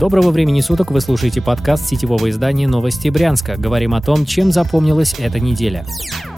Доброго времени суток, вы слушаете подкаст сетевого издания «Новости Брянска». Говорим о том, чем запомнилась эта неделя.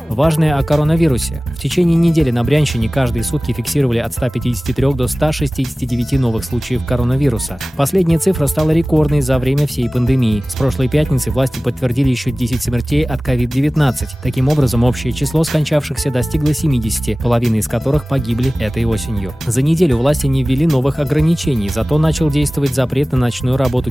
Важное о коронавирусе. В течение недели на Брянщине каждые сутки фиксировали от 153 до 169 новых случаев коронавируса. Последняя цифра стала рекордной за время всей пандемии. С прошлой пятницы власти подтвердили еще 10 смертей от COVID-19. Таким образом, общее число скончавшихся достигло 70, половина из которых погибли этой осенью. За неделю власти не ввели новых ограничений, зато начал действовать запрет на ночную работу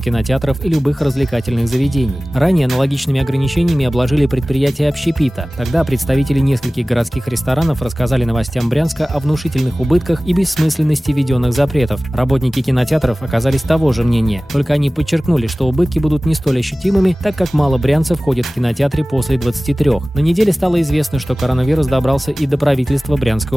кинотеатров и любых развлекательных заведений. Ранее аналогичными ограничениями обложили предприятия общепита. Тогда представители Представители нескольких городских ресторанов рассказали новостям Брянска о внушительных убытках и бессмысленности введенных запретов. Работники кинотеатров оказались того же мнения, только они подчеркнули, что убытки будут не столь ощутимыми, так как мало брянцев ходят в кинотеатре после 23. На неделе стало известно, что коронавирус добрался и до правительства Брянской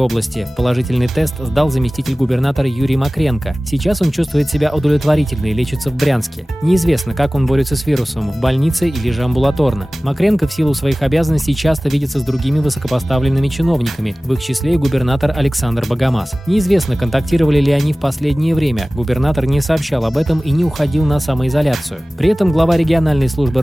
области. Положительный тест сдал заместитель губернатора Юрий Макренко. Сейчас он чувствует себя удовлетворительно и лечится в Брянске. Неизвестно, как он борется с вирусом, в больнице или же амбулаторно. Макренко в силу своих обязанностей часто видится с другими другими высокопоставленными чиновниками, в их числе и губернатор Александр Богомаз. Неизвестно, контактировали ли они в последнее время. Губернатор не сообщал об этом и не уходил на самоизоляцию. При этом глава региональной службы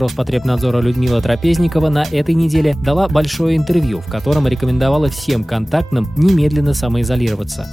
Роспотребнадзора Людмила Трапезникова на этой неделе дала большое интервью, в котором рекомендовала всем контактным немедленно самоизолироваться.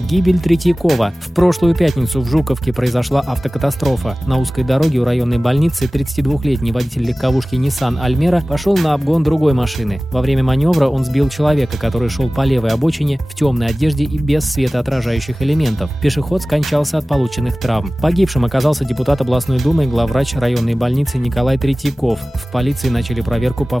Гибель Третьякова. В прошлую пятницу в Жуковке произошла автокатастрофа. На узкой дороге у районной больницы 32-летний водитель легковушки Nissan Альмера пошел на обгон другой машины. Во время маневра он сбил человека, который шел по левой обочине в темной одежде и без светоотражающих элементов. Пешеход скончался от полученных травм. Погибшим оказался депутат областной думы и главврач районной больницы Николай Третьяков. В полиции начали проверку по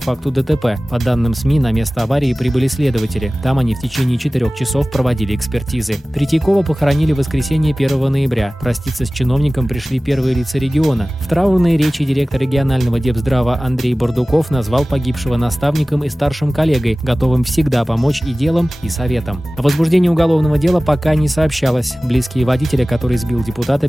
факту ДТП. По данным СМИ, на место аварии прибыли следователи. Там они в течение четырех часов проводили экспертизы. Третьякова похоронили в воскресенье 1 ноября. Проститься с чиновником пришли первые лица региона. В траурной речи директор регионального Депздрава Андрей Бардуков назвал погибшего наставником и старшим коллегой, готовым всегда помочь и делом, и советом. О возбуждении уголовного дела пока не сообщалось. Близкие водителя, который сбил депутата,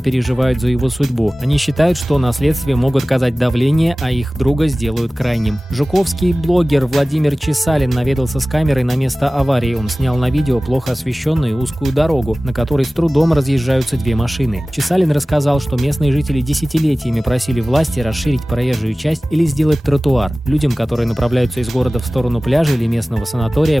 переживают за его судьбу. Они считают, что на следствие могут оказать давление, а их друга сделают крайним. Жуковский блогер Владимир Чесалин наведался с камерой на место аварии. Он снял на видео плохо освещенную узкую дорогу дорогу, на которой с трудом разъезжаются две машины. Чесалин рассказал, что местные жители десятилетиями просили власти расширить проезжую часть или сделать тротуар. Людям, которые направляются из города в сторону пляжа или местного санатория,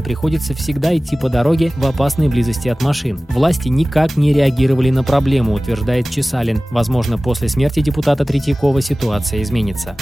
приходится всегда идти по дороге в опасной близости от машин. Власти никак не реагировали на проблему, утверждает Чесалин. Возможно, после смерти депутата Третьякова ситуация изменится.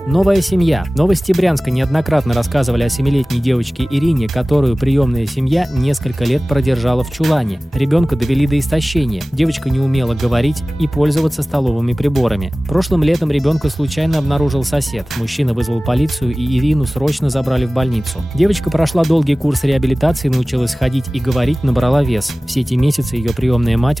Новая семья. Новости Брянска неоднократно рассказывали о семилетней девочке Ирине, которую приемная семья несколько лет продержала в чулане. Ребенка довели до истощения. Девочка не умела говорить и пользоваться столовыми приборами. Прошлым летом ребенка случайно обнаружил сосед. Мужчина вызвал полицию и Ирину срочно забрали в больницу. Девочка прошла долгий курс реабилитации, научилась ходить и говорить, набрала вес. Все эти месяцы ее приемная мать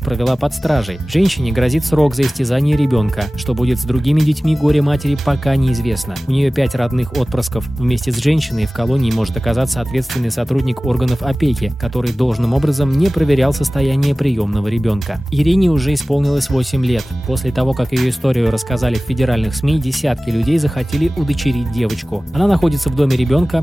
провела под стражей. Женщине грозит срок за истязание ребенка. Что будет с другими детьми горе матери, пока неизвестно известно. У нее пять родных отпрысков. Вместе с женщиной в колонии может оказаться ответственный сотрудник органов опеки, который должным образом не проверял состояние приемного ребенка. Ирине уже исполнилось 8 лет. После того, как ее историю рассказали в федеральных СМИ, десятки людей захотели удочерить девочку. Она находится в доме ребенка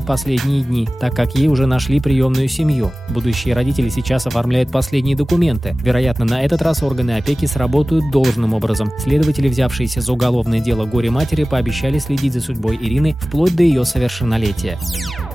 последние дни, так как ей уже нашли приемную семью. Будущие родители сейчас оформляют последние документы. Вероятно, на этот раз органы опеки сработают должным образом. Следователи, взявшиеся за уголовное дело горе-матери, пообещали следить следить за судьбой Ирины вплоть до ее совершеннолетия.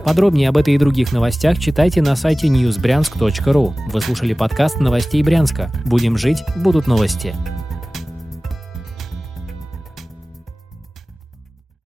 Подробнее об этой и других новостях читайте на сайте newsbryansk.ru. Вы слушали подкаст новостей Брянска. Будем жить, будут новости.